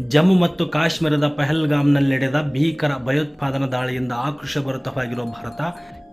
ಜಮ್ಮು ಮತ್ತು ಕಾಶ್ಮೀರದ ಪಹಲ್ಗಾಮ್ನಲ್ಲಿ ನಡೆದ ಭೀಕರ ಭಯೋತ್ಪಾದನಾ ದಾಳಿಯಿಂದ ಆಕ್ರೋಶಭರಿತವಾಗಿರುವ ಭಾರತ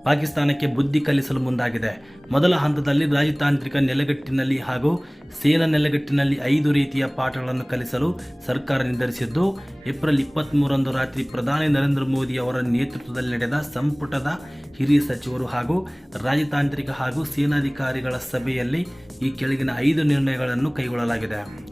ಪಾಕಿಸ್ತಾನಕ್ಕೆ ಬುದ್ಧಿ ಕಲಿಸಲು ಮುಂದಾಗಿದೆ. ಮೊದಲ ಹಂತದಲ್ಲಿ ರಾಜತಾಂತ್ರಿಕ ನೆಲೆಗಟ್ಟಿನಲ್ಲಿ ಹಾಗೂ ಸೇನಾ ನೆಲೆಗಟ್ಟಿನಲ್ಲಿ ಐದು ರೀತಿಯ ಪಾಠಗಳನ್ನು ಕಲಿಸಲು ಸರ್ಕಾರ ನಿರ್ಧರಿಸಿದ್ದು, ಏಪ್ರಿಲ್ ಇಪ್ಪತ್ತ್ಮೂರರಂದು ರಾತ್ರಿ ಪ್ರಧಾನಿ ನರೇಂದ್ರ ಮೋದಿ ಅವರ ನೇತೃತ್ವದಲ್ಲಿ ನಡೆದ ಸಂಪುಟದ ಹಿರಿಯ ಸಚಿವರು ಹಾಗೂ ರಾಜತಾಂತ್ರಿಕ ಹಾಗೂ ಸೇನಾಧಿಕಾರಿಗಳ ಸಭೆಯಲ್ಲಿ ಈ ಕೆಳಗಿನ ಐದು ನಿರ್ಣಯಗಳನ್ನು ಕೈಗೊಳ್ಳಲಾಗಿದೆ.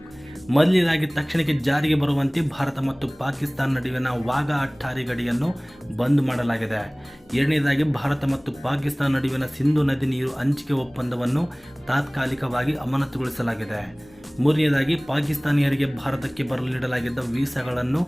ಮೊದಲನೇದಾಗಿ ತಕ್ಷಣಕ್ಕೆ ಜಾರಿಗೆ ಬರುವಂತೆ ಭಾರತ ಮತ್ತು ಪಾಕಿಸ್ತಾನ ನಡುವಿನ ವಾಘಾ ಅಟ್ಟಾರಿ ಗಡಿಯನ್ನು ಬಂದ್ ಮಾಡಲಾಗಿದೆ. ಎರಡನೇದಾಗಿ ಭಾರತ ಮತ್ತು ಪಾಕಿಸ್ತಾನ ನಡುವಿನ ಸಿಂಧು ನದಿ ನೀರು ಹಂಚಿಕೆ ಒಪ್ಪಂದವನ್ನು ತಾತ್ಕಾಲಿಕವಾಗಿ ಅಮಾನತುಗೊಳಿಸಲಾಗಿದೆ. ಮೂರನೇದಾಗಿ ಪಾಕಿಸ್ತಾನಿಯರಿಗೆ ಭಾರತಕ್ಕೆ ಬರಲು ನೀಡಲಾಗಿದ್ದ ವೀಸಾಗಳನ್ನು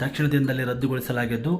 ತಕ್ಷಣದಿಂದಲೇ ರದ್ದುಗೊಳಿಸಲಾಗಿದ್ದು,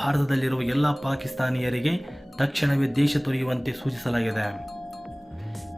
ಭಾರತದಲ್ಲಿರುವ ಎಲ್ಲ ಪಾಕಿಸ್ತಾನಿಯರಿಗೆ ತಕ್ಷಣವೇ ದೇಶ ತೊರೆಯುವಂತೆ ಸೂಚಿಸಲಾಗಿದೆ.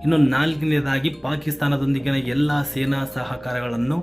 ಇನ್ನು ನಾಲ್ಕನೇದಾಗಿ ಪಾಕಿಸ್ತಾನದೊಂದಿಗಿನ ಎಲ್ಲ ಸೇನಾ ಸಹಕಾರಗಳನ್ನು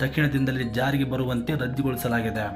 ತಕ್ಷಣದಿಂದಲೇ ಜಾರಿಗೆ ಬರುವಂತೆ ರದ್ದುಗೊಳಿಸಲಾಗಿದೆ.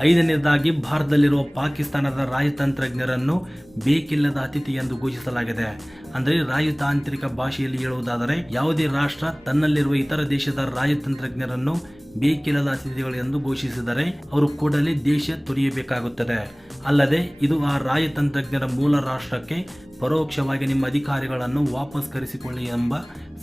ಐದನೇದಾಗಿ ಭಾರತದಲ್ಲಿರುವ ಪಾಕಿಸ್ತಾನದ ರಾಜತಂತ್ರಜ್ಞರನ್ನು ಬೇಕಿಲ್ಲದ ಅತಿಥಿ ಎಂದು ಘೋಷಿಸಲಾಗಿದೆ. ಅಂದರೆ ರಾಜತಾಂತ್ರಿಕ ಭಾಷೆಯಲ್ಲಿ ಹೇಳುವುದಾದರೆ ಯಾವುದೇ ರಾಷ್ಟ್ರ ತನ್ನಲ್ಲಿರುವ ಇತರ ದೇಶದ ರಾಜತಂತ್ರಜ್ಞರನ್ನು ಬೇಕಿಲ್ಲದ ಅತಿಥಿಗಳು ಎಂದು ಘೋಷಿಸಿದರೆ ಅವರು ಕೂಡಲೇ ದೇಶ ತೊರೆಯಬೇಕಾಗುತ್ತದೆ. ಅಲ್ಲದೆ ಇದು ಆ ರಾಜತಂತ್ರಜ್ಞರ ಮೂಲ ರಾಷ್ಟ್ರಕ್ಕೆ ಪರೋಕ್ಷವಾಗಿ ನಿಮ್ಮ ಅಧಿಕಾರಿಗಳನ್ನು ವಾಪಸ್ ಕರೆಸಿಕೊಳ್ಳಿ ಎಂಬ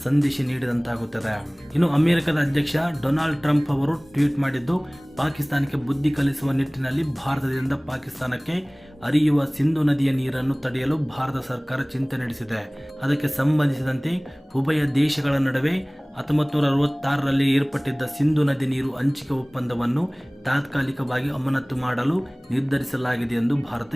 ಸಂದೇಶ ನೀಡಿದಂತಾಗುತ್ತದೆ. ಇನ್ನು ಅಮೆರಿಕದ ಅಧ್ಯಕ್ಷ ಡೊನಾಲ್ಡ್ ಟ್ರಂಪ್ ಅವರು ಟ್ವೀಟ್ ಮಾಡಿದ್ದು ಪಾಕಿಸ್ತಾನಕ್ಕೆ ಬುದ್ಧಿ ಕಲಿಸುವ ನಿಟ್ಟಿನಲ್ಲಿ ಭಾರತದಿಂದ ಪಾಕಿಸ್ತಾನಕ್ಕೆ ಹರಿಯುವ ಸಿಂಧು ನದಿಯ ನೀರನ್ನು ತಡೆಯಲು ಭಾರತ ಸರ್ಕಾರ ಚಿಂತೆ ನಡೆಸಿದೆ. ಅದಕ್ಕೆ ಸಂಬಂಧಿಸಿದಂತೆ ಉಭಯ ದೇಶಗಳ ನಡುವೆ ಹತ್ತೊಂಬತ್ತು ನೂರ ಅರವತ್ತಾರರಲ್ಲಿ ಏರ್ಪಟ್ಟಿದ್ದ ಸಿಂಧು ನದಿ ನೀರು ಹಂಚಿಕೆ ಒಪ್ಪಂದವನ್ನು ತಾತ್ಕಾಲಿಕವಾಗಿ ಅಮಾನತು ಮಾಡಲು ನಿರ್ಧರಿಸಲಾಗಿದೆ ಎಂದು ಭಾರತ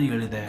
ಹೇಳಿದೆ.